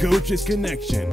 Coaches Connection,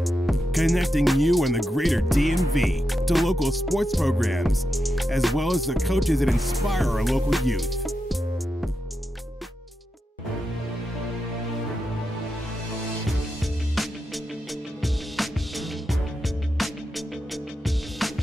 connecting you and the greater DMV to local sports programs, as well as the coaches that inspire our local youth.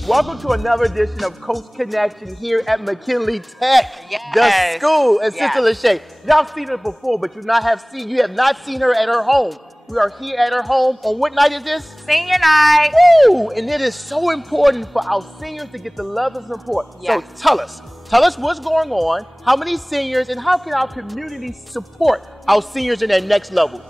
Welcome to another edition of Coach Connection here at McKinley Tech, yes. the school. And yes. Sister Lachey, y'all seen her before, but you not have seen you have not seen her at her home. We are here at her home. On what night is this? Senior night. Woo! And it is so important for our seniors to get the love and support. Yes. So tell us, tell us what's going on, how many seniors, and how can our community support our seniors in their next level?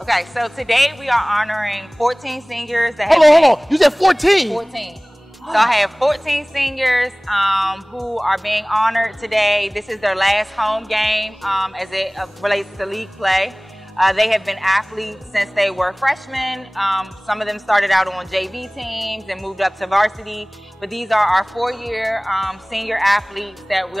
Okay, so today we are honoring 14 seniors that Hold on, hold on. You said 14. 14. So I have 14 seniors um, who are being honored today. This is their last home game um, as it uh, relates to league play. Uh, they have been athletes since they were freshmen. Um, some of them started out on JV teams and moved up to varsity. But these are our four-year um, senior athletes that we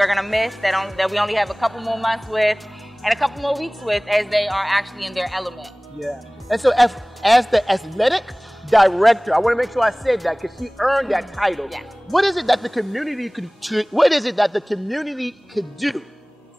are going to miss, that, on, that we only have a couple more months with and a couple more weeks with as they are actually in their element. Yeah. And so as, as the athletic director, I want to make sure I said that because she earned that title. Yeah. What is it that the community could, what is it that the community could do?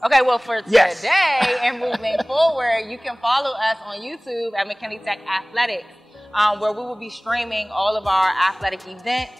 Okay, well, for Yes. today and moving forward, you can follow us on YouTube at McKinley Tech Athletics, um, where we will be streaming all of our athletic events.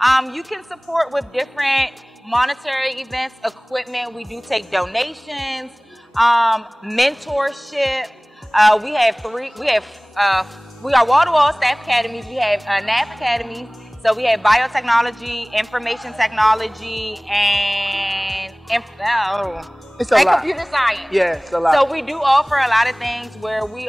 Um, you can support with different monetary events, equipment. We do take donations, um, mentorship. Uh, we have three. We have uh, we are wall to wall staff academies. We have uh, NAF academies. So we have biotechnology, information technology, and inf- oh, It's a and lot. computer science. Yeah, it's a lot. So we do offer a lot of things where we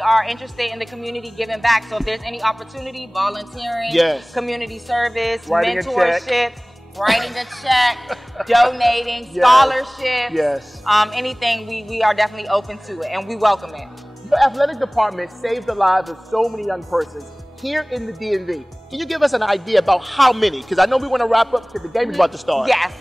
are interested in the community giving back. So if there's any opportunity, volunteering, Yes. community service, Writing mentorship, writing a check, donating, Yes. scholarships, Yes. um, anything, we, we are definitely open to it and we welcome it. Your athletic department saved the lives of so many young persons here in the DMV. Can you give us an idea about how many? Because I know we want to wrap up because the game is about to start. Yes.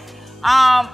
Um,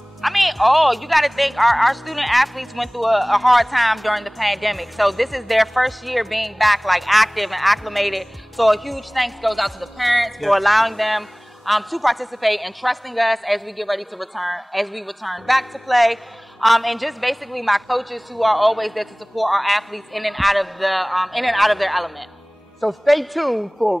I mean, oh, you got to think our, our student athletes went through a, a hard time during the pandemic. So this is their first year being back, like active and acclimated. So a huge thanks goes out to the parents for allowing them um, to participate and trusting us as we get ready to return, as we return back to play. Um, and just basically my coaches who are always there to support our athletes in and out of the um, in and out of their element. So stay tuned for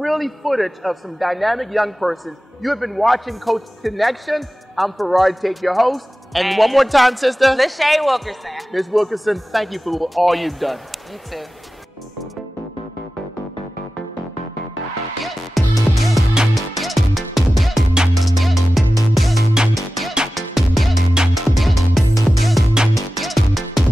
really footage of some dynamic young persons. You have been watching Coach Connection. I'm Farad Take, your host. And, And- one more time, sister. Lachey Wilkerson, Ms. Wilkerson, thank you for all you've done. you too.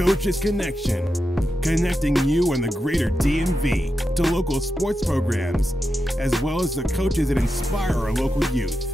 Coaches Connection, connecting you and the greater DMV to local sports programs, as well as the coaches that inspire our local youth.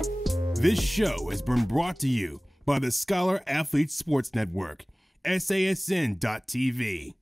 This show has been brought to you by the Scholar Athlete Sports Network, SASN.TV.